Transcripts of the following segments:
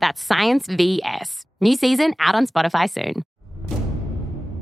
That's Science VS. New season out on Spotify soon.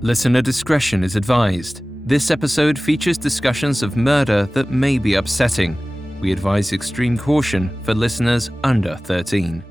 Listener discretion is advised. This episode features discussions of murder that may be upsetting. We advise extreme caution for listeners under 13.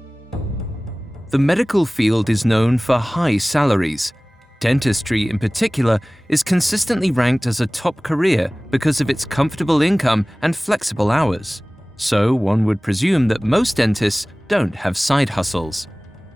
The medical field is known for high salaries. Dentistry, in particular, is consistently ranked as a top career because of its comfortable income and flexible hours. So, one would presume that most dentists don't have side hustles.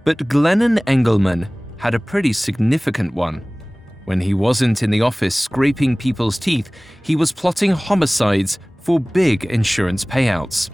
But Glennon Engleman had a pretty significant one. When he wasn't in the office scraping people's teeth, he was plotting homicides for big insurance payouts.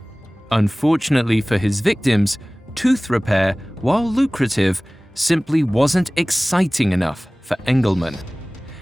Unfortunately for his victims, tooth repair, while lucrative, simply wasn't exciting enough for Engleman.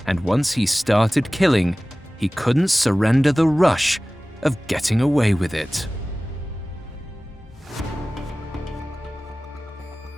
And once he started killing, he couldn't surrender the rush of getting away with it.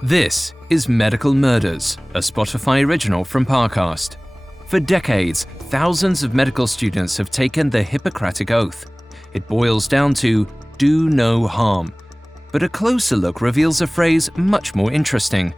This is Medical Murders, a Spotify original from Parcast. For decades, thousands of medical students have taken the Hippocratic Oath. It boils down to do no harm. But a closer look reveals a phrase much more interesting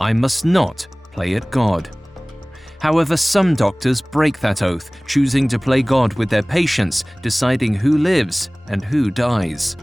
I must not play at God. However, some doctors break that oath, choosing to play God with their patients, deciding who lives and who dies.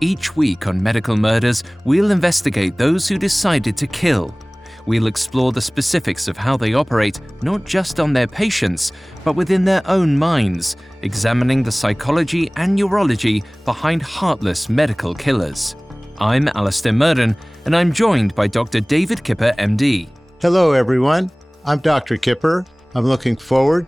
Each week on Medical Murders, we'll investigate those who decided to kill. We'll explore the specifics of how they operate, not just on their patients, but within their own minds, examining the psychology and neurology behind heartless medical killers. I'm Alastair Murden, and I'm joined by Dr. David Kipper, MD. Hello, everyone. I'm Dr. Kipper, I'm looking forward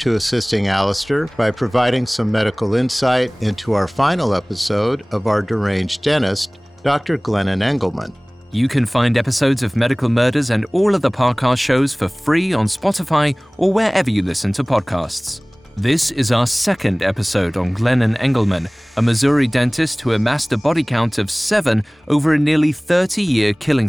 to assisting Alastair by providing some medical insight into our final episode of our deranged dentist, Dr. Glennon Engleman. You can find episodes of Medical Murders and all other podcast shows for free on Spotify or wherever you listen to podcasts. This is our second episode on Glennon Engleman, a Missouri dentist who amassed a body count of seven over a nearly 30 year killing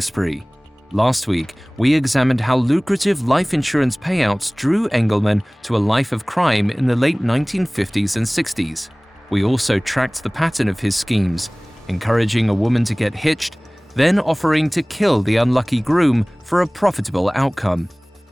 spree. Last week, we examined how lucrative life insurance payouts drew Engleman to a life of crime in the late 1950s and 60s. We also tracked the pattern of his schemes, encouraging a woman to get hitched, then offering to kill the unlucky groom for a profitable outcome.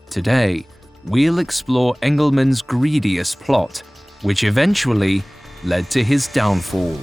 Today, we'll explore Engleman's greediest plot, which eventually led to his downfall.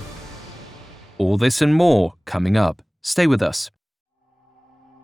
All this and more coming up. Stay with us.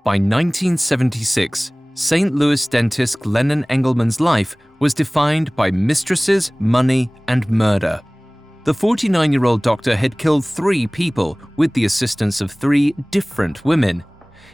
By 1976, St. Louis dentist Glennon Engleman's life was defined by mistresses, money, and murder. The 49 year old doctor had killed three people with the assistance of three different women.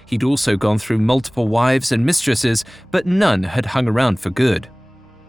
He'd also gone through multiple wives and mistresses, but none had hung around for good.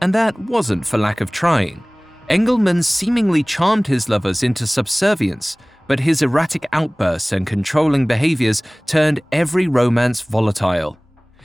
And that wasn't for lack of trying. Engleman seemingly charmed his lovers into subservience, but his erratic outbursts and controlling behaviors turned every romance volatile.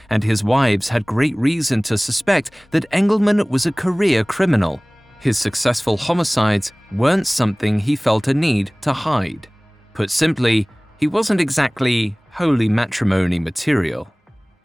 And his wives had great reason to suspect that Engleman was a career criminal. His successful homicides weren't something he felt a need to hide. Put simply, he wasn't exactly holy matrimony material.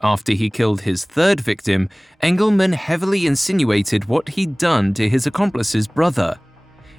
After he killed his third victim, Engleman heavily insinuated what he'd done to his accomplice's brother.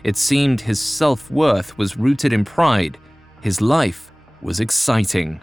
It seemed his self worth was rooted in pride. His life was exciting.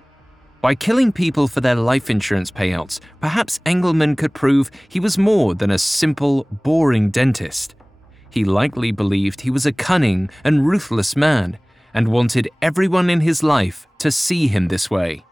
By killing people for their life insurance payouts, perhaps Engleman could prove he was more than a simple, boring dentist. He likely believed he was a cunning and ruthless man and wanted everyone in his life to see him this way.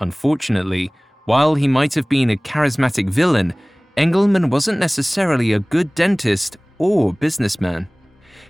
Unfortunately, while he might have been a charismatic villain, Engleman wasn't necessarily a good dentist or businessman.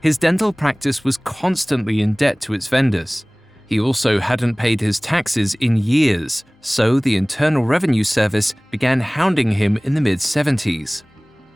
His dental practice was constantly in debt to its vendors. He also hadn't paid his taxes in years, so the Internal Revenue Service began hounding him in the mid 70s.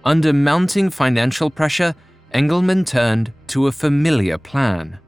Under mounting financial pressure, Engleman turned to a familiar plan.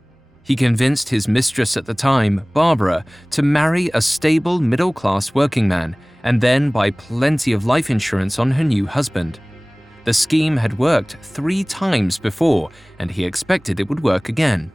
He convinced his mistress at the time, Barbara, to marry a stable middle class working man and then buy plenty of life insurance on her new husband. The scheme had worked three times before, and he expected it would work again.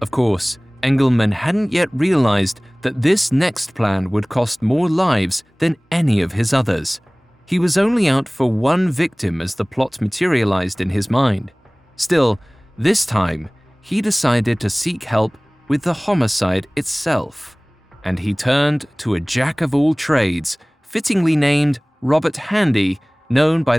Of course, Engleman hadn't yet realized that this next plan would cost more lives than any of his others. He was only out for one victim as the plot materialized in his mind. Still, this time, he decided to seek help with the homicide itself. And he turned to a jack of all trades, fittingly named Robert Handy, known by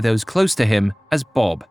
those close to him as Bob.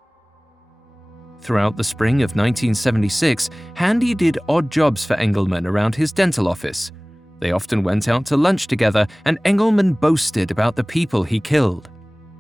Throughout the spring of 1976, Handy did odd jobs for Engleman around his dental office. They often went out to lunch together, and Engleman boasted about the people he killed.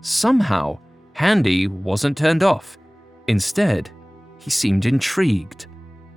Somehow, Handy wasn't turned off. Instead, he seemed intrigued.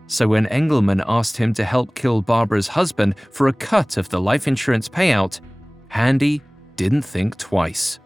So when Engleman asked him to help kill Barbara's husband for a cut of the life insurance payout, Handy didn't think twice.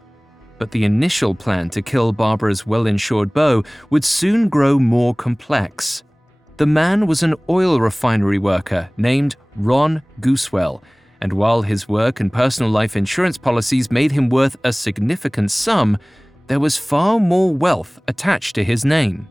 But the initial plan to kill Barbara's well insured beau would soon grow more complex. The man was an oil refinery worker named Ron Gusewelle, and while his work and personal life insurance policies made him worth a significant sum, there was far more wealth attached to his name.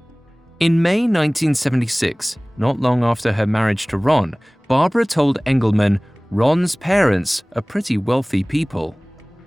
In May 1976, not long after her marriage to Ron, Barbara told Engleman Ron's parents are pretty wealthy people.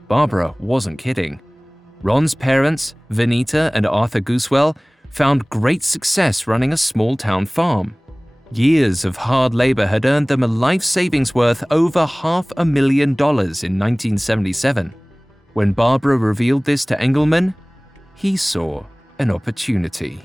Barbara wasn't kidding. Ron's parents, Venita and Arthur Gusewelle, found great success running a small town farm. Years of hard labor had earned them a life savings worth over half a million dollars in 1977. When Barbara revealed this to Engleman, he saw an opportunity.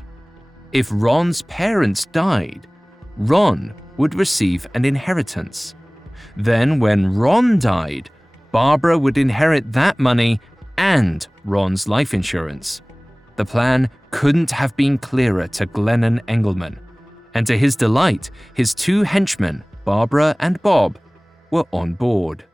If Ron's parents died, Ron would receive an inheritance. Then, when Ron died, Barbara would inherit that money and Ron's life insurance. The plan couldn't have been clearer to Glennon Engleman. And to his delight, his two henchmen, Barbara and Bob, were on board.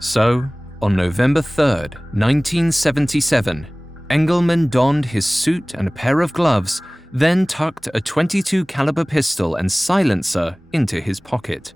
So, on November 3rd, 1977, Engleman donned his suit and a pair of gloves, then tucked a 22 caliber pistol and silencer into his pocket.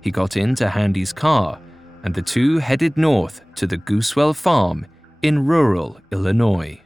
He got into Handy's car, and the two headed north to the Gusewelle farm in rural Illinois.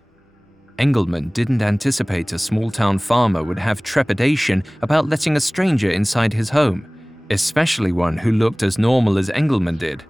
Engleman didn't anticipate a small town farmer would have trepidation about letting a stranger inside his home, especially one who looked as normal as Engleman did.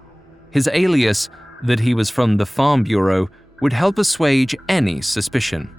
His alias, that he was from the Farm Bureau, would help assuage any suspicion.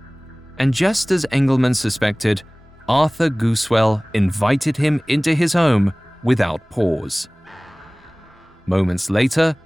And just as Engleman suspected, Arthur Gusewelle invited him into his home without pause. Moments later,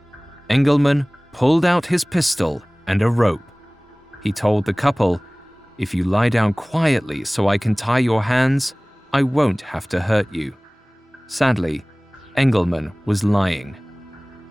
Engleman pulled out his pistol and a rope. He told the couple, If you lie down quietly so I can tie your hands, I won't have to hurt you. Sadly, Engleman was lying.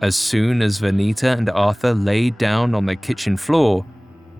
As soon as Venita and Arthur laid down on the kitchen floor,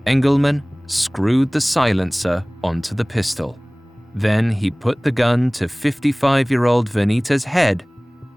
Engleman screwed the silencer onto the pistol. Then he put the gun to 55 year old Venita's head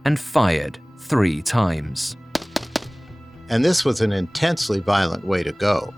and fired three times. And this was an intensely violent way to go.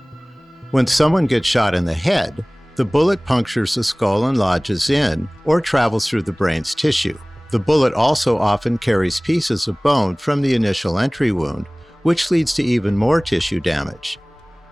When someone gets shot in the head, the bullet punctures the skull and lodges in or travels through the brain's tissue. The bullet also often carries pieces of bone from the initial entry wound, which leads to even more tissue damage.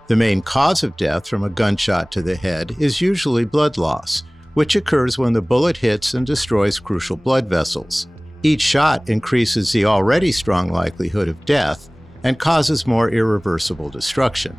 The main cause of death from a gunshot to the head is usually blood loss, which occurs when the bullet hits and destroys crucial blood vessels. Each shot increases the already strong likelihood of death and causes more irreversible destruction.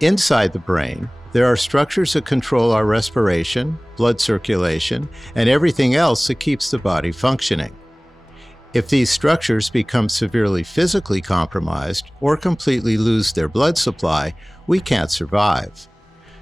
Inside the brain, there are structures that control our respiration, blood circulation, and everything else that keeps the body functioning. If these structures become severely physically compromised or completely lose their blood supply, we can't survive.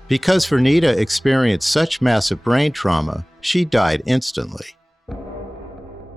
Because Vernita experienced such massive brain trauma, she died instantly.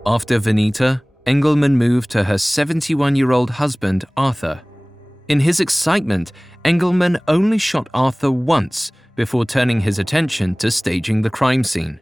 After Venita, Engleman moved to her 71 year old husband, Arthur. In his excitement, Engleman only shot Arthur once before turning his attention to staging the crime scene.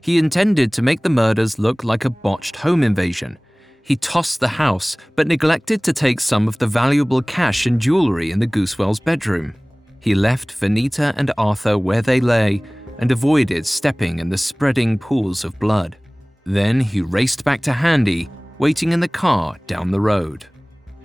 He intended to make the murders look like a botched home invasion. He tossed the house, but neglected to take some of the valuable cash and jewelry in the Gusewelle's bedroom. He left Venita and Arthur where they lay and avoided stepping in the spreading pools of blood. Then he raced back to Handy, waiting in the car down the road.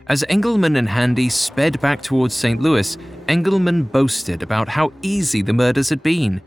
As Engleman and Handy sped back towards St. Louis, Engleman boasted about how easy the murders had been.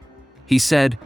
He said,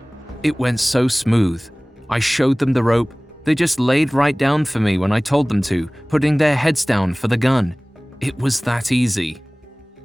It went so smooth. I showed them the rope. They just laid right down for me when I told them to, putting their heads down for the gun. It was that easy.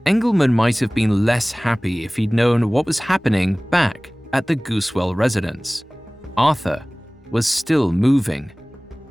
Engleman might have been less happy if he'd known what was happening back at the Gusewelle residence. Arthur was still moving,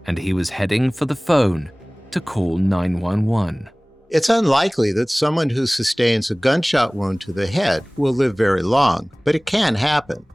and he was heading for the phone to call 911. It's unlikely that someone who sustains a gunshot wound to the head will live very long, but it can happen.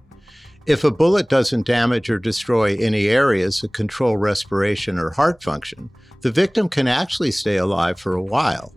If a bullet doesn't damage or destroy any areas that control respiration or heart function, the victim can actually stay alive for a while.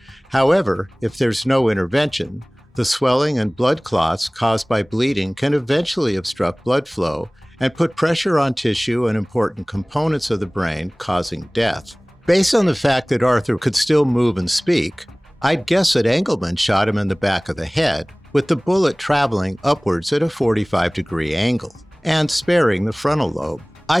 However, if there's no intervention, the swelling and blood clots caused by bleeding can eventually obstruct blood flow and put pressure on tissue and important components of the brain, causing death. Based on the fact that Arthur could still move and speak, I'd guess that Engleman shot him in the back of the head, with the bullet traveling upwards at a 45 degree angle and sparing the frontal lobe. I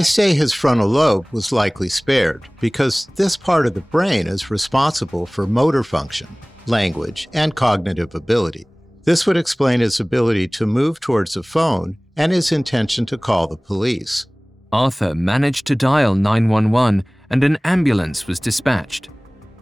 say his frontal lobe was likely spared because this part of the brain is responsible for motor function, language, and cognitive ability. This would explain his ability to move towards the phone and his intention to call the police. Arthur managed to dial 911 and an ambulance was dispatched.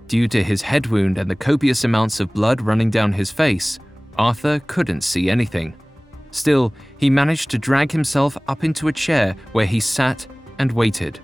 Due to his head wound and the copious amounts of blood running down his face, Arthur couldn't see anything. Still, he managed to drag himself up into a chair where he sat and waited.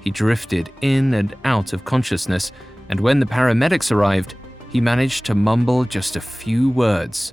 He drifted in and out of consciousness, and when the paramedics arrived, he managed to mumble just a few words.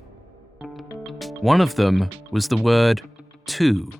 One of them was the word two.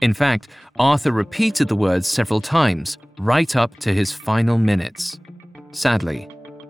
In fact, Arthur repeated the words several times, right up to his final minutes. Sadly,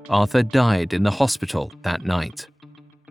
Arthur died in the hospital that night.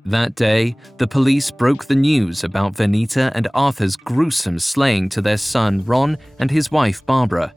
That day, the police broke the news about Venita and Arthur's gruesome slaying to their son Ron and his wife Barbara.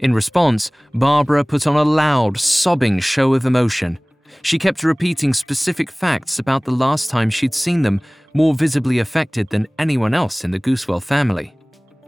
In response, Barbara put on a loud, sobbing show of emotion. She kept repeating specific facts about the last time she'd seen them, more visibly affected than anyone else in the Gusewelle family.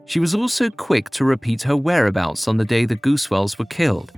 She was also quick to repeat her whereabouts on the day the Gusewelles were killed,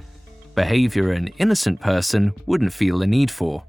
behavior an innocent person wouldn't feel the need for.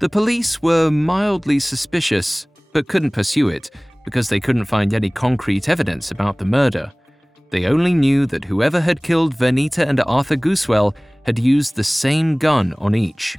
The police were mildly suspicious, but couldn't pursue it because they couldn't find any concrete evidence about the murder. They only knew that whoever had killed Vernita and Arthur Gusewelle had used the same gun on each.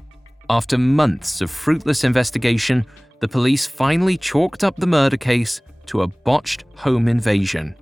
After months of fruitless investigation, the police finally chalked up the murder case to a botched home invasion.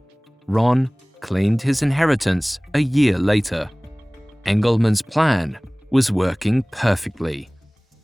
Ron claimed his inheritance a year later. Engleman's plan was working perfectly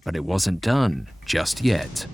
but it wasn't done just yet.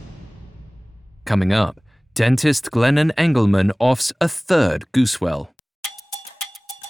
Coming up, dentist Glennon Engleman offs a third Gusewelle.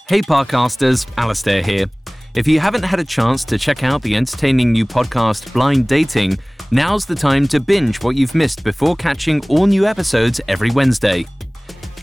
Hey Parcasters, Alastair here. If you haven't had a chance to check out the entertaining new podcast Blind Dating, now's the time to binge what you've missed before catching all new episodes every Wednesday.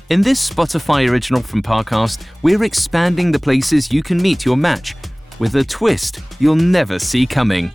In this Spotify original from Parcast, we're expanding the places you can meet your match with a twist you'll never see coming.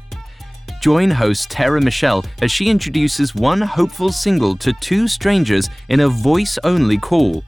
Join host Tara Michelle as she introduces one hopeful single to two strangers in a voice only call.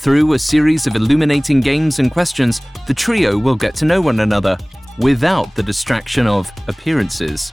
Through a series of illuminating games and questions, the trio will get to know one another without the distraction of appearances.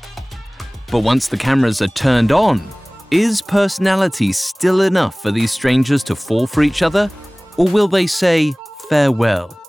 But once the cameras are turned on, is personality still enough for these strangers to fall for each other? Or will they say farewell?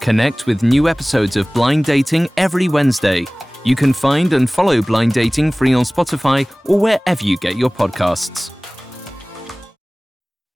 Connect with new episodes of Blind Dating every Wednesday you can find and follow Blind Dating free on Spotify or wherever you get your podcasts.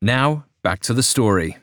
Now, back to the story.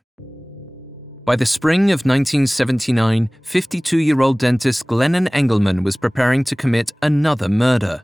By the spring of 1979, 52 year old dentist Glennon Engleman was preparing to commit another murder.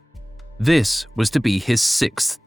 This was to be his sixth,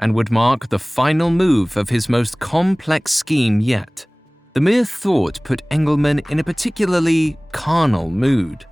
and would mark the final move of his most complex scheme yet. The mere thought put Engleman in a particularly carnal mood.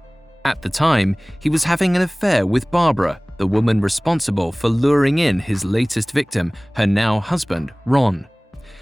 At the time, he was having an affair with Barbara, the woman responsible for luring in his latest victim, her now husband, Ron.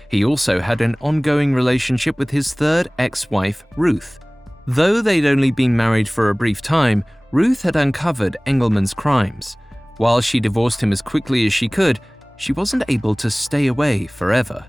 He also had an ongoing relationship with his third ex wife, Ruth. Though they'd only been married for a brief time, Ruth had uncovered Engleman's crimes. While she divorced him as quickly as she could, she wasn't able to stay away forever.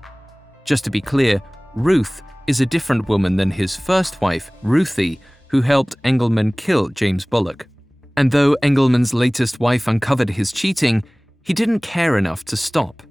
Just to be clear, Ruth is a different woman than his first wife, Ruthie, who helped Engleman kill James Bullock. And though Engleman's latest wife uncovered his cheating, he didn't care enough to stop.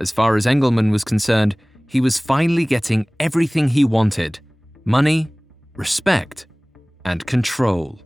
As far as Engleman was concerned, he was finally getting everything he wanted money, respect, and control.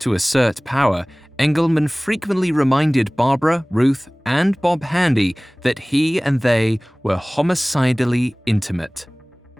To assert power, Engleman frequently reminded Barbara, Ruth, and Bob Handy that he and they were homicidally intimate.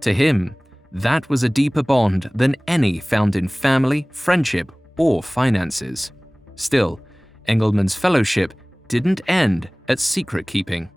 To him, that was a deeper bond than any found in family, friendship, or finances. Still, Engleman's fellowship didn't end at secret keeping.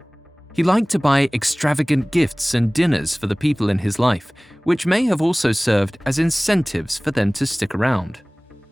He liked to buy extravagant gifts and dinners for the people in his life, which may have also served as incentives for them to stick around.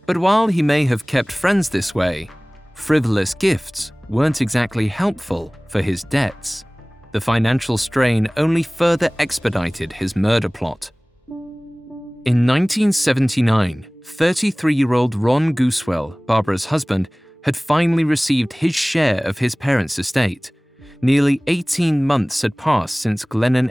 But while he may have kept friends this way, frivolous gifts weren't exactly helpful for his debts. The financial strain only further expedited his murder plot. In 1979, 33 year old Ron Gusewelle, Barbara's husband, had finally received his share of his parents' estate. Nearly 18 months had passed since Glennon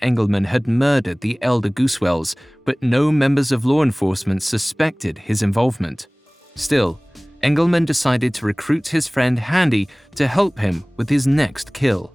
Engleman had murdered the elder Gusewelles, but no members of law enforcement suspected his involvement. Still, Engleman decided to recruit his friend Handy to help him with his next kill.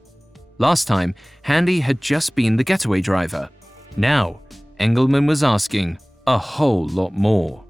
Last time, Handy had just been the getaway driver. Now, Engleman was asking a whole lot more.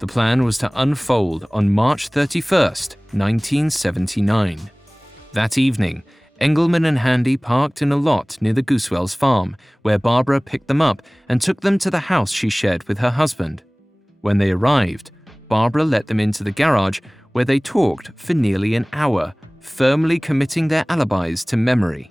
The plan was to unfold on March 31st, 1979. That evening, Engleman and Handy parked in a lot near the Gusewelles farm, where Barbara picked them up and took them to the house she shared with her husband. When they arrived, Barbara let them into the garage where they talked for nearly an hour, firmly committing their alibis to memory.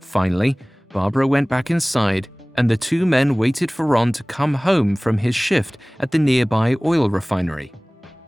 Finally, Barbara went back inside and the two men waited for Ron to come home from his shift at the nearby oil refinery.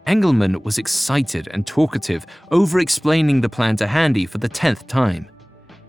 Engleman was excited and talkative, over explaining the plan to Handy for the tenth time.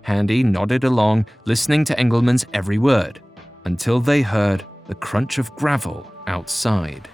Handy nodded along, listening to Engleman's every word, until they heard the crunch of gravel outside.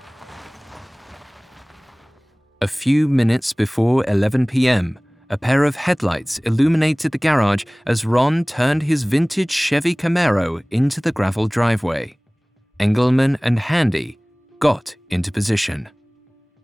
A few minutes before 11 p.m., a pair of headlights illuminated the garage as Ron turned his vintage Chevy Camaro into the gravel driveway. Engleman and Handy got into position.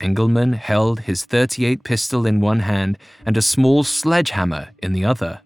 Engleman held his 38 pistol in one hand and a small sledgehammer in the other.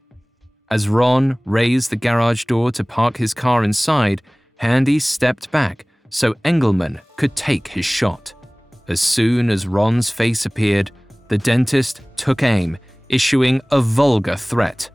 As Ron raised the garage door to park his car inside, Handy stepped back so Engleman could take his shot. As soon as Ron's face appeared, the dentist took aim, issuing a vulgar threat.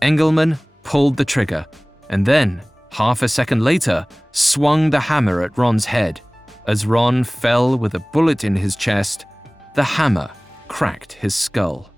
Engleman pulled the trigger, and then, half a second later, swung the hammer at Ron's head. As Ron fell with a bullet in his chest, the hammer cracked his skull.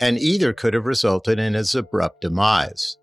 And either could have resulted in his abrupt demise.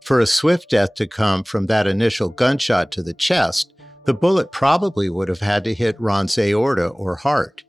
For a swift death to come from that initial gunshot to the chest, the bullet probably would have had to hit Ron's aorta or heart.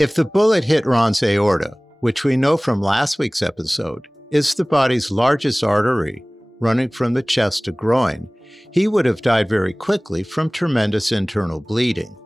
If the bullet hit Ron's aorta, which we know from last week's episode is the body's largest artery running from the chest to groin, he would have died very quickly from tremendous internal bleeding.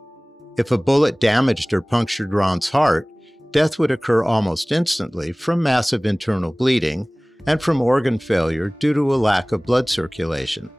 If a bullet damaged or punctured Ron's heart, death would occur almost instantly from massive internal bleeding and from organ failure due to a lack of blood circulation.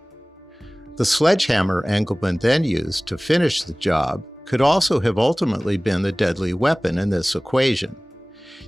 The sledgehammer Engleman then used to finish the job could also have ultimately been the deadly weapon in this equation.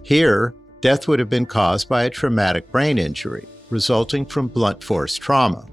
Here, death would have been caused by a traumatic brain injury resulting from blunt force trauma,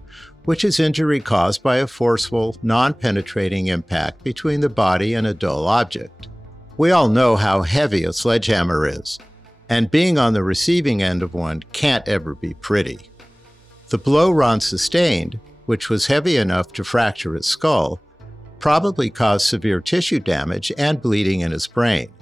which is injury caused by a forceful, non penetrating impact between the body and a dull object. We all know how heavy a sledgehammer is, and being on the receiving end of one can't ever be pretty. The blow Ron sustained which was heavy enough to fracture his skull, probably caused severe tissue damage and bleeding in his brain.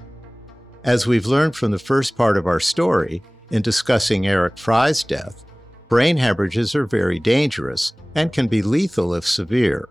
As we've learned from the first part of our story in discussing Eric Frey's death, brain hemorrhages are very dangerous and can be lethal if severe.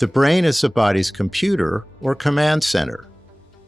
The brain is the body's computer or command center.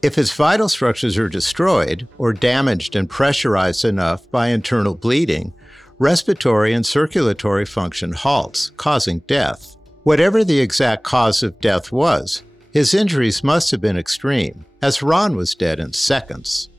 If his vital structures are destroyed or damaged and pressurized enough by internal bleeding respiratory and circulatory function halts, causing death. Whatever the exact cause of death was, his injuries must have been extreme, as Ron was dead in seconds.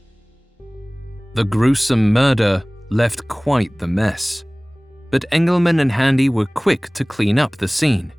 The gruesome murder left quite the mess. But Engleman and Handy were quick to clean up the scene.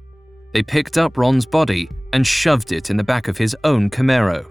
They picked up Ron's body and shoved it in the back of his own Camaro.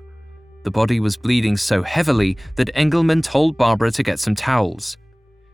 The body was bleeding so heavily that Engleman told Barbara to get some towels.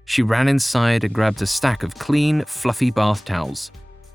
She ran inside and grabbed a stack of clean, fluffy bath towels.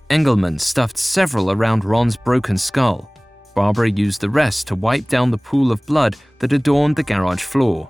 Engleman stuffed several around Ron's broken skull. Barbara used the rest to wipe down the pool of blood that adorned the garage floor.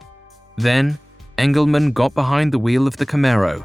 Then, Engleman got behind the wheel of the Camaro.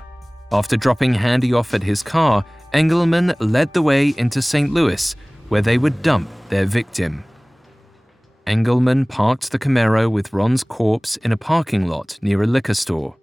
After dropping Handy off at his car, Engleman led the way into St. Louis, where they would dump their victim. Engleman parked the Camaro with Ron's corpse in a parking lot near a liquor store.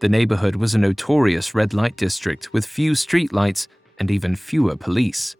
The neighborhood was a notorious red light district with few streetlights and even fewer police.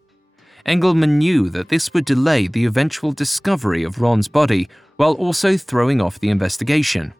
Engleman knew that this would delay the eventual discovery of Ron's body while also throwing off the investigation.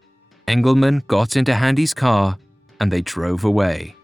Engleman got into Handy's car and they drove away.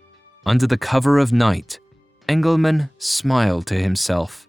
Under the cover of night, Engleman smiled to himself.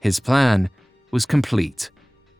His plan was complete.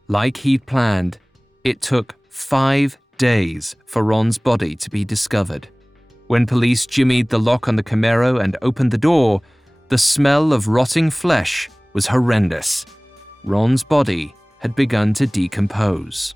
Like he'd planned, it took five days for Ron's body to be discovered. When police jimmied the lock on the Camaro and opened the door, the smell of rotting flesh was horrendous. Ron's body had begun to decompose.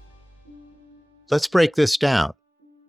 Let's break this down.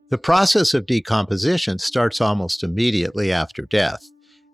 The process of decomposition starts almost immediately after death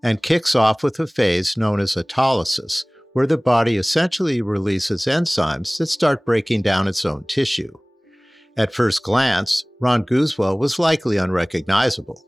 and kicks off with a phase known as autolysis, where the body essentially releases enzymes that start breaking down its own tissue. At first glance, Ron Gusewelle was likely unrecognizable.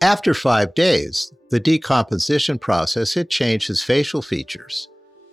After five days, the decomposition process had changed his facial features.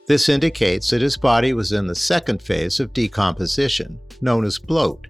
This indicates that his body was in the second phase of decomposition, known as bloat.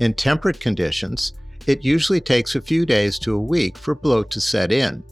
In temperate conditions, it usually takes a few days to a week for bloat to set in.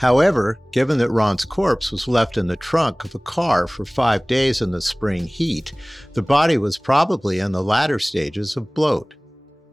However, given that Ron's corpse was left in the trunk of a car for five days in the spring heat, the body was probably in the latter stages of bloat.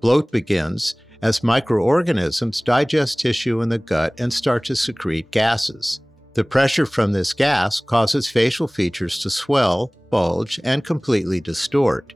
Bloat begins as microorganisms digest tissue in the gut and start to secrete gases. The pressure from this gas causes facial features to swell, bulge, and completely distort.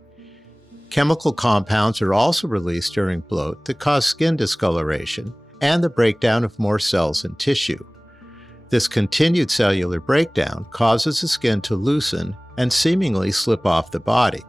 Chemical compounds are also released during bloat that cause skin discoloration and the breakdown of more cells and tissue. This continued cellular breakdown causes the skin to loosen and seemingly slip off the body.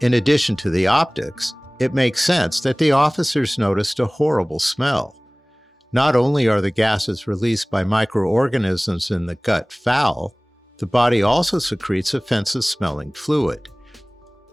In addition to the optics, it makes sense that the officers noticed a horrible smell. Not only are the gases released by microorganisms in the gut foul, the body also secretes offensive smelling fluid.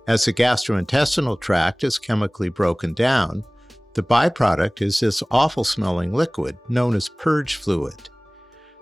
As the gastrointestinal tract is chemically broken down, the byproduct is this awful smelling liquid known as purge fluid.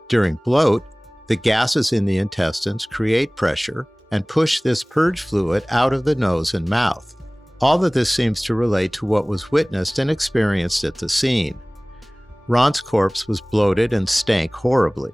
During bloat, the gases in the intestines create pressure and push this purge fluid out of the nose and mouth. All of this seems to relate to what was witnessed and experienced at the scene. Ron's corpse was bloated and stank horribly.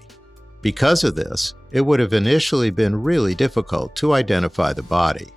Because of this, it would have initially been really difficult to identify the body.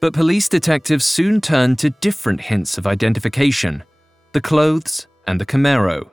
But police detectives soon turned to different hints of identification the clothes and the Camaro.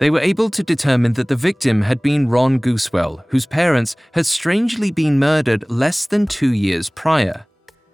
They were able to determine that the victim had been Ron Gusewelle, whose parents had strangely been murdered less than two years prior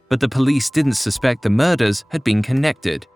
but the police didn't suspect the murders had been connected.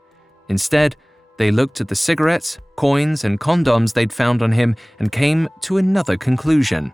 Instead, they looked at the cigarettes, coins, and condoms they'd found on him and came to another conclusion.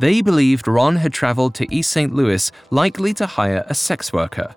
They believed Ron had traveled to East St. Louis likely to hire a sex worker.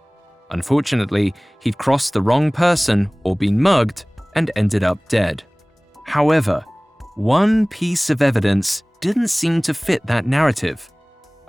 Unfortunately, he'd crossed the wrong person or been mugged and ended up dead. However, one piece of evidence didn't seem to fit that narrative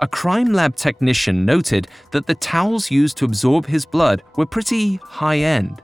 a crime lab technician noted that the towels used to absorb his blood were pretty high end.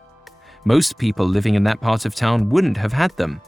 Most people living in that part of town wouldn't have had them.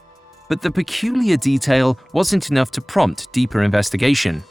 But the peculiar detail wasn't enough to prompt deeper investigation.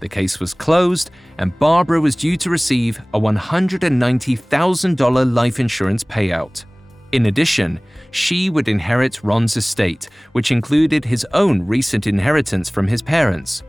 The case was closed, and Barbara was due to receive a $190,000 life insurance payout. In addition, she would inherit Ron's estate, which included his own recent inheritance from his parents.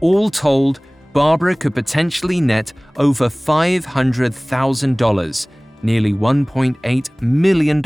All told, Barbara could potentially net over $500,000, nearly $1.8 million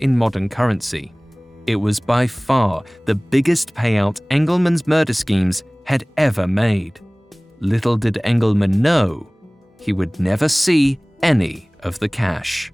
in modern currency. It was by far the biggest payout Engleman's murder schemes had ever made. Little did Engleman know, he would never see any of the cash.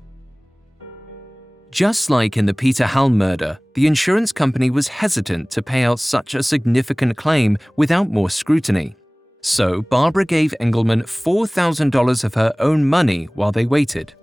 Just like in the Peter Halm murder, the insurance company was hesitant to pay out such a significant claim without more scrutiny. So Barbara gave Engleman $4,000 of her own money while they waited.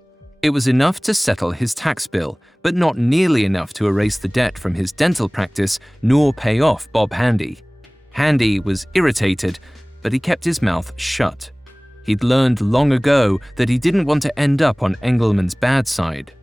It was enough to settle his tax bill, but not nearly enough to erase the debt from his dental practice nor pay off Bob Handy. Handy was irritated, but he kept his mouth shut. He'd learned long ago that he didn't want to end up on Engleman's bad side.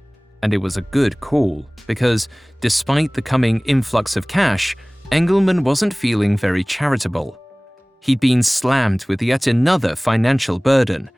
And it was a good call, because despite the coming influx of cash, Engleman wasn't feeling very charitable. He'd been slammed with yet another financial burden.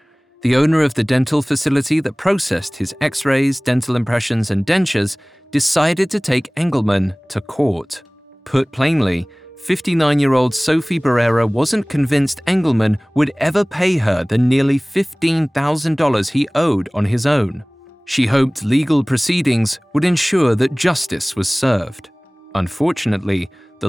The owner of the dental facility that processed his x rays, dental impressions, and dentures decided to take Engleman to court. Put plainly, 59 year old Sophie Barrera wasn't convinced Engleman would ever pay her the nearly $15,000 he owed on his own. She hoped legal proceedings would ensure that justice was served. Unfortunately, the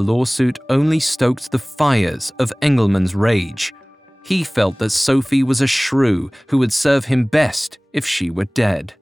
lawsuit only stoked the fires of Engleman's rage. He felt that Sophie was a shrew who would serve him best if she were dead.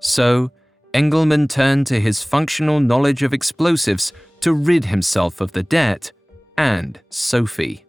So, Engleman turned to his functional knowledge of explosives to rid himself of the debt and Sophie.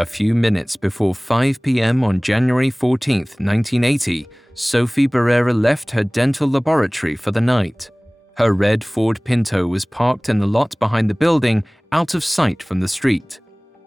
A few minutes before 5 p.m. on January 14, 1980, Sophie Barrera left her dental laboratory for the night. Her red Ford Pinto was parked in the lot behind the building, out of sight from the street.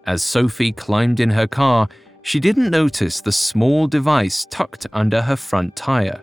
As Sophie climbed in her car, she didn't notice the small device tucked under her front tire.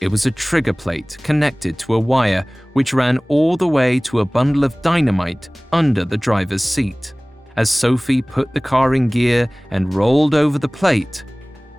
It was a trigger plate connected to a wire which ran all the way to a bundle of dynamite under the driver's seat. As Sophie put the car in gear and rolled over the plate,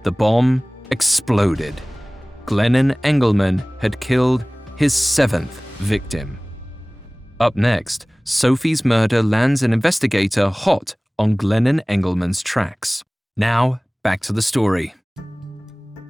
the bomb exploded. Glennon Engleman had killed his seventh victim. Up next, Sophie's murder lands an investigator hot on Glennon Engleman's tracks. Now, back to the story.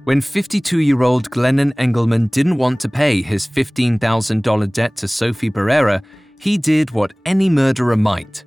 When 52 year old Glennon Engleman didn't want to pay his $15,000 debt to Sophie Barrera, he did what any murderer might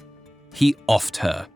he offed her.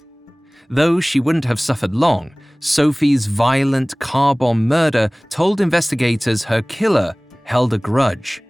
Though she wouldn't have suffered long, Sophie's violent car bomb murder told investigators her killer held a grudge.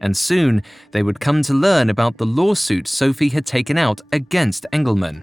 And soon they would come to learn about the lawsuit Sophie had taken out against Engleman.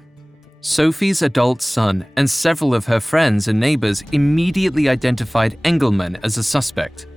Sophie's adult son and several of her friends and neighbors immediately identified Engleman as a suspect.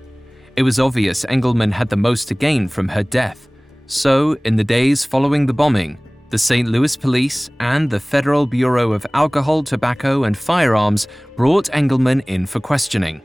It was obvious Engleman had the most to gain from her death. So, in the days following the bombing, the St. Louis Police and the Federal Bureau of Alcohol, Tobacco, and Firearms brought Engleman in for questioning.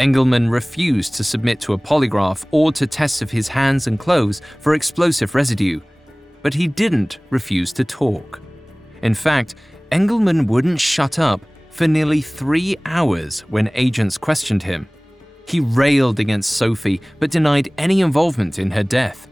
Engleman refused to submit to a polygraph or to tests of his hands and clothes for explosive residue, but he didn't refuse to talk. In fact, Engleman wouldn't shut up for nearly three hours when agents questioned him. He railed against Sophie but denied any involvement in her death.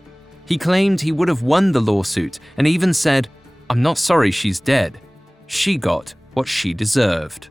He claimed he would have won the lawsuit and even said, I'm not sorry she's dead. She got what she deserved.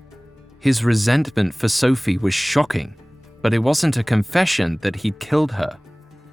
His resentment for Sophie was shocking, but it wasn't a confession that he'd killed her.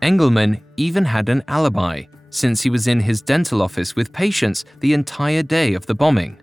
Engleman even had an alibi, since he was in his dental office with patients the entire day of the bombing.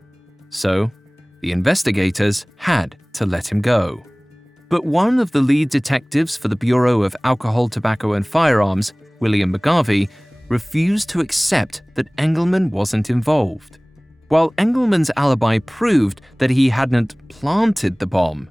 So, the investigators had to let him go. But one of the lead detectives for the Bureau of Alcohol, Tobacco, and Firearms William McGarvey, refused to accept that Engleman wasn't involved. While Engleman's alibi proved that he hadn't planted the bomb,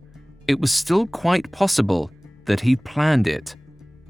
it was still quite possible that he'd planned it.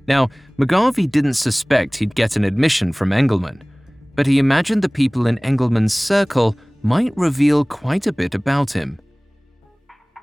Now, McGarvey didn't suspect he'd get an admission from Engleman, but he imagined the people in Engleman's circle might reveal quite a bit about him.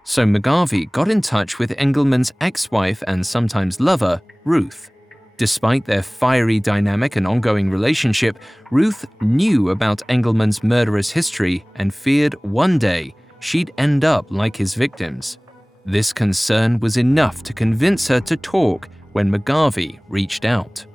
So McGarvey got in touch with Engleman's ex wife and sometimes lover, Ruth. Despite their fiery dynamic and ongoing relationship, Ruth knew about Engleman's murderous history and feared one day she'd end up like his victims. This concern was enough to convince her to talk when McGarvey reached out.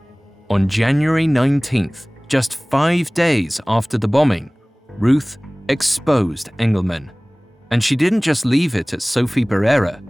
On January 19th, just five days after the bombing, Ruth exposed Engleman. And she didn't just leave it at Sophie Barrera.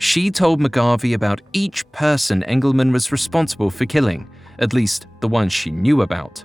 She told McGarvey about each person Engleman was responsible for killing, at least the ones she knew about.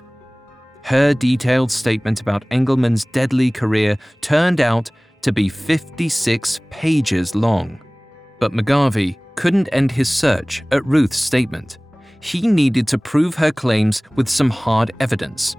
Her detailed statement about Engleman's deadly career turned out to be 56 pages long. But McGarvey couldn't end his search at Ruth's statement. He needed to prove her claims with some hard evidence.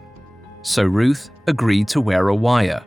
So Ruth agreed to wear a wire.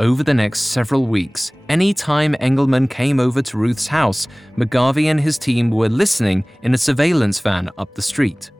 Over the next several weeks, any time Engleman came over to Ruth's house, McGarvey and his team were listening in a surveillance van up the street.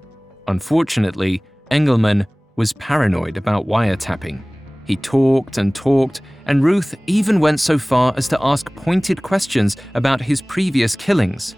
Unfortunately, Engleman was paranoid about wiretapping. He talked and talked, and Ruth even went so far as to ask pointed questions about his previous killings.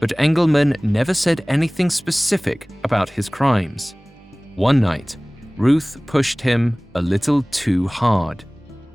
But Engleman never said anything specific about his crimes. One night, Ruth pushed him a little too hard.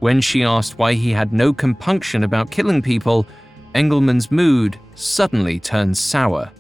When she asked why he had no compunction about killing people, Engleman's mood suddenly turned sour.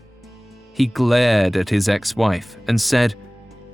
He glared at his ex wife and said,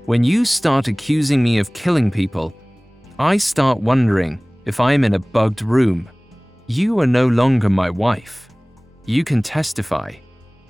When you start accusing me of killing people, I start wondering if I'm in a bugged room. You are no longer my wife. You can testify.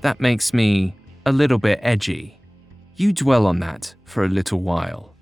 That makes me a little bit edgy. You dwell on that for a little while.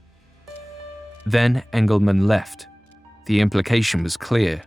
Then Engleman left the implication was clear.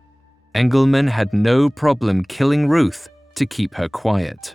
Engleman had no problem killing Ruth to keep her quiet.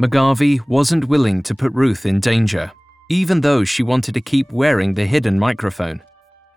McGarvey wasn't willing to put Ruth in danger, even though she wanted to keep wearing the hidden microphone.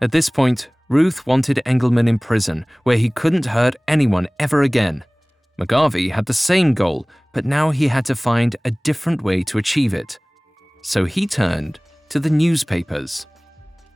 At this point, Ruth wanted Engleman in prison, where he couldn't hurt anyone ever again. McGarvey had the same goal, but now he had to find a different way to achieve it. So he turned to the newspapers.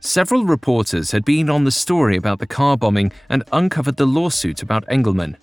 Several reporters had been on the story about the car bombing and uncovered the lawsuit about Engleman.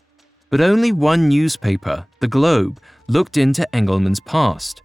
But only one newspaper, The Globe, looked into Engleman's past.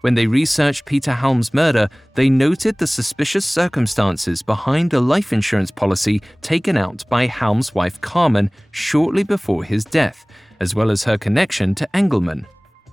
When they researched Peter Halm's murder, they noted the suspicious circumstances behind a life insurance policy taken out by Halm's wife Carmen shortly before his death, as well as her connection to Engleman.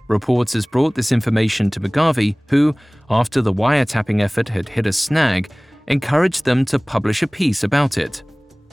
Reporters brought this information to McGarvey, who, after the wiretapping effort had hit a snag, encouraged them to publish a piece about it.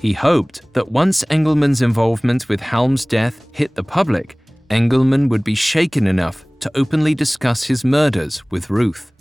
He hoped that once Engleman's involvement with Halm's death hit the public, Engleman would be shaken enough to openly discuss his murders with Ruth.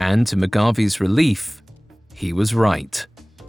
And to McGarvey's relief, he was right.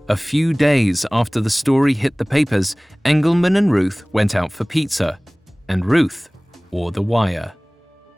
A few days after the story hit the papers, Engleman and Ruth went out for pizza, and Ruth wore the wire.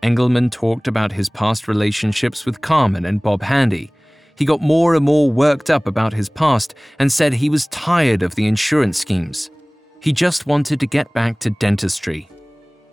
Engleman talked about his past relationships with Carmen and Bob Handy, he got more and more worked up about his past and said he was tired of the insurance schemes. He just wanted to get back to dentistry.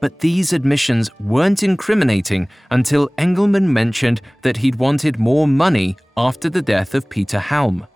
But these admissions weren't incriminating until Engleman mentioned that he'd wanted more money after the death of Peter Halm.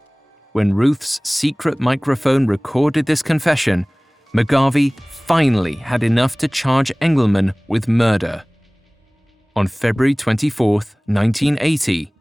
When Ruth's secret microphone recorded this confession, McGarvey finally had enough to charge Engleman with murder. On February 24, 1980,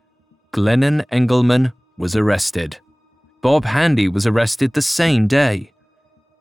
Glennon Engleman was arrested. Bob Handy was arrested the same day.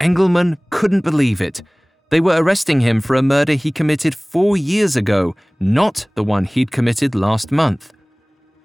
Engleman couldn't believe it. They were arresting him for a murder he committed four years ago, not the one he'd committed last month.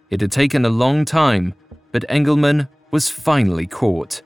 It had taken a long time, but Engleman was finally caught.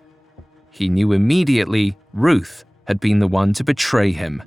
He knew immediately Ruth had been the one to betray him.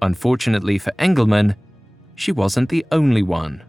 Unfortunately for Engleman, she wasn't the only one.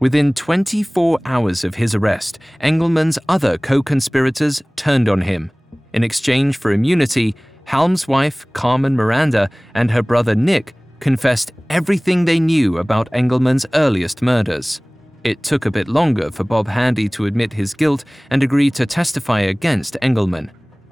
Within 24 hours of his arrest, Engleman's other co conspirators turned on him. In exchange for immunity, Halm's wife, Carmen Miranda, and her brother Nick confessed everything they knew about Engleman's earliest murders. It took a bit longer for Bob Handy to admit his guilt and agree to testify against Engleman.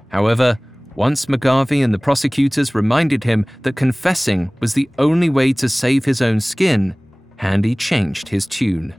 However, once McGarvey and the prosecutors reminded him that confessing was the only way to save his own skin, Handy changed his tune.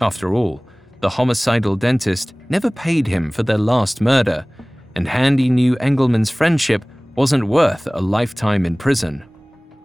After all, the homicidal dentist never paid him for their last murder, and Handy knew Engleman's friendship wasn't worth a lifetime in prison.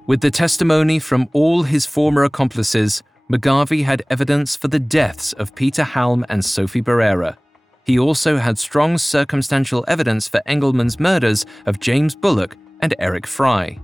With the testimony from all his former accomplices, McGarvey had evidence for the deaths of Peter Halm and Sophie Barrera. He also had strong circumstantial evidence for Engleman's murders of James Bullock and Eric Frey.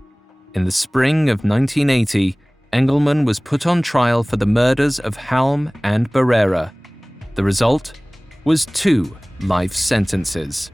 In the spring of 1980, Engleman was put on trial for the murders of Halm and Barrera. The result was two life sentences.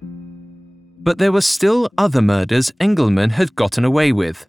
But there were still other murders Engleman had gotten away with.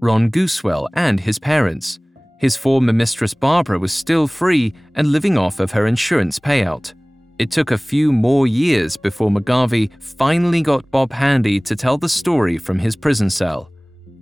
Ron Gusewelle and his parents. His former mistress Barbara was still free and living off of her insurance payout. It took a few more years before McGarvey finally got Bob Handy to tell the story from his prison cell.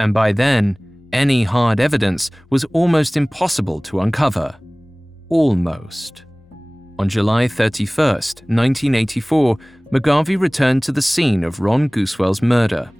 And by then, any hard evidence was almost impossible to uncover. Almost. On July 31, 1984, McGarvey returned to the scene of Ron Gusewelle's murder.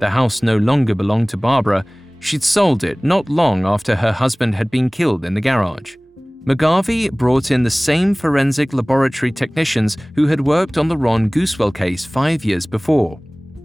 The house no longer belonged to Barbara. She'd sold it not long after her husband had been killed in the garage. McGarvey brought in the same forensic laboratory technicians who had worked on the Ron Gusewelle case five years before.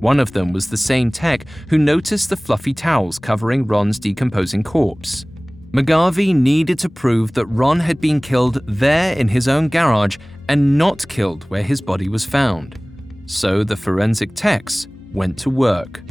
One of them was the same tech who noticed the fluffy towels covering Ron's decomposing corpse. McGarvey needed to prove that Ron had been killed there in his own garage and not killed where his body was found. So the forensic techs went to work.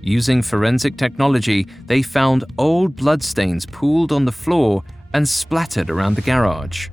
Using forensic technology, they found old bloodstains pooled on the floor and splattered around the garage.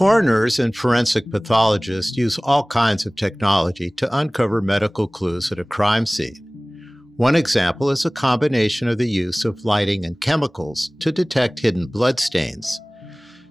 Coroners and forensic pathologists use all kinds of technology to uncover medical clues at a crime scene. One example is a combination of the use of lighting and chemicals to detect hidden bloodstains.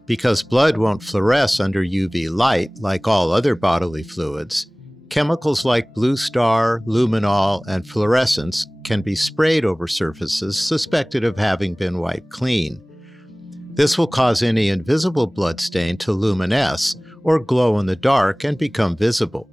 Because blood won't fluoresce under UV light like all other bodily fluids, chemicals like Bluestar, luminol, and fluorescein can be sprayed over surfaces suspected of having been wiped clean. This will cause any invisible blood stain to luminesce or glow in the dark and become visible.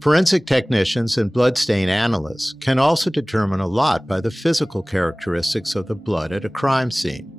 Forensic technicians and bloodstain analysts can also determine a lot by the physical characteristics of the blood at a crime scene,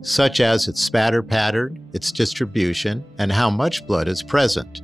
such as its spatter pattern, its distribution, and how much blood is present.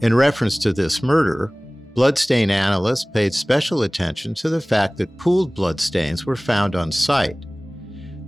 In reference to this murder, bloodstain analysts paid special attention to the fact that pooled bloodstains were found on site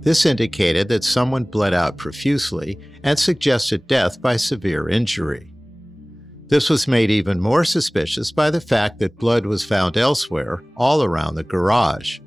this indicated that someone bled out profusely and suggested death by severe injury. This was made even more suspicious by the fact that blood was found elsewhere, all around the garage.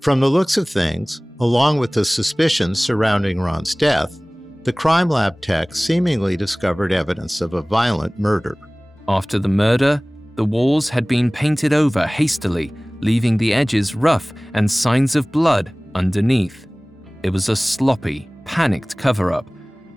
From the looks of things, along with the suspicions surrounding Ron's death, the crime lab tech seemingly discovered evidence of a violent murder. After the murder, the walls had been painted over hastily, leaving the edges rough and signs of blood underneath. It was a sloppy, panicked cover up.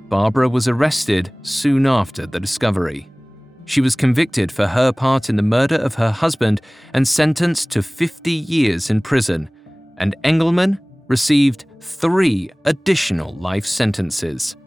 Barbara was arrested soon after the discovery. She was convicted for her part in the murder of her husband and sentenced to 50 years in prison, and Engleman received three additional life sentences.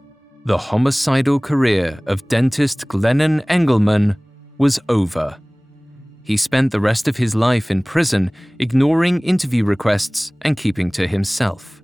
The homicidal career of dentist Glennon Engleman was over. He spent the rest of his life in prison, ignoring interview requests and keeping to himself.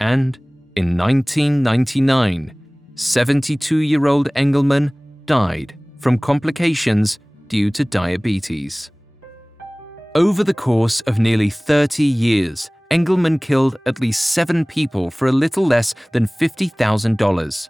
And in 1999, 72 year old Engleman died from complications due to diabetes. Over the course of nearly 30 years, Engleman killed at least seven people for a little less than $50,000.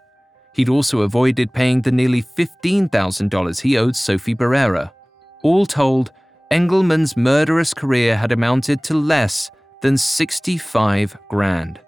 He'd also avoided paying the nearly $15,000 he owed Sophie Barrera. All told, Engleman's murderous career had amounted to less than 65 grand.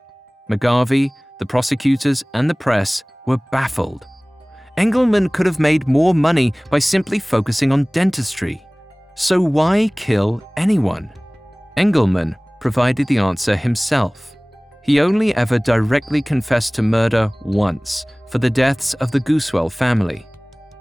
McGarvey, the prosecutors, and the press were baffled. Engleman could have made more money by simply focusing on dentistry. So why kill anyone? Engleman provided the answer himself. He only ever directly confessed to murder once for the deaths of the Gusewelle family.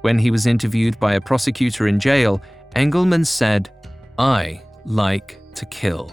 When he was interviewed by a prosecutor in jail, Engleman said, I like to kill.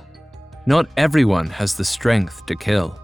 Not everyone has the strength to kill.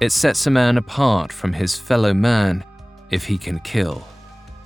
It sets a man apart from his fellow man if he can kill.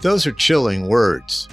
Those are chilling words.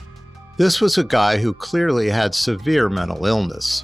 This was a guy who clearly had severe mental illness.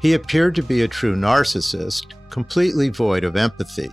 He appeared to be a true narcissist, completely void of empathy.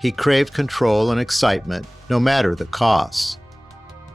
He craved control and excitement, no matter the cost.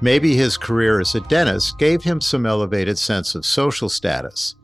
Maybe his career as a dentist gave him some elevated sense of social status.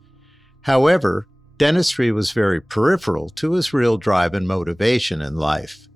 However, dentistry was very peripheral to his real drive and motivation in life.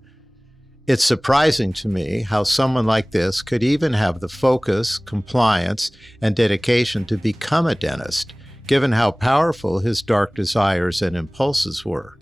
It's surprising to me how someone like this could even have the focus, compliance, and dedication to become a dentist, given how powerful his dark desires and impulses were.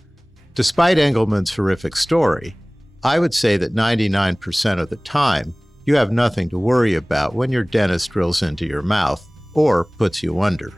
Despite Engleman's horrific story, I would say that 99% of the time, you have nothing to worry about when your dentist drills into your mouth or puts you under.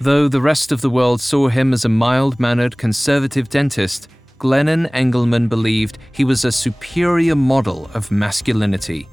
Though the rest of the world saw him as a mild mannered conservative dentist, Glennon Engleman believed he was a superior model of masculinity.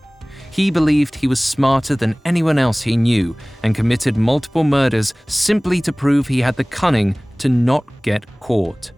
He believed he was smarter than anyone else he knew and committed multiple murders simply to prove he had the cunning to not get caught.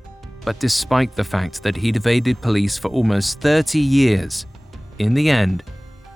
But despite the fact that he'd evaded police for almost 30 years, in the end,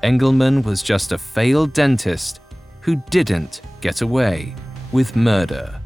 Engleman was just a failed dentist who didn't get away with murder.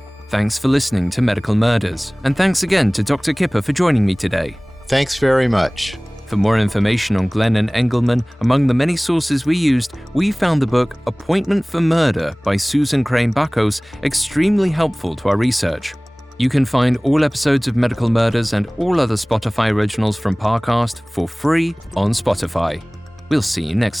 Thanks for listening to Medical Murders, and thanks again to Dr. Kipper for joining me today. Thanks very much. For more information on Glennon Engleman, among the many sources we used, we found the book Appointment for Murder by Susan Crain Bakos extremely helpful to our research. You can find all episodes of Medical Murders and all other Spotify originals from Parcast for free on Spotify. We'll see you next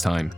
time.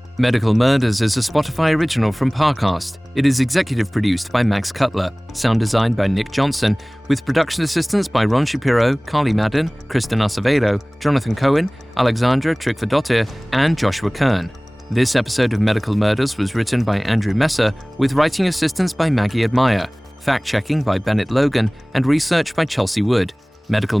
Medical Murders is a Spotify original from Parcast. It is executive produced by Max Cutler, sound designed by Nick Johnson, with production assistance by Ron Shapiro, Carly Madden, Kristen Acevedo, Jonathan Cohen, Alexandra Trickfordottir, and Joshua Kern. This episode of Medical Murders was written by Andrew Messer, with writing assistance by Maggie Admire, fact checking by Bennett Logan, and research by Chelsea Wood. Medical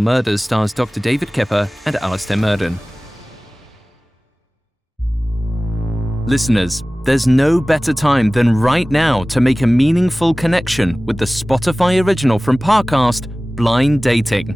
Murders stars Dr. David Kipper and Alastair Murden. Listeners, there's no better time than right now to make a meaningful connection with the Spotify original from Parcast, Blind Dating.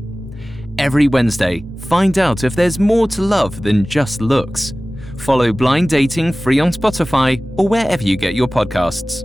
Every Wednesday, find out if there's more to love than just looks. Follow Blind Dating free on Spotify or wherever you get your podcasts.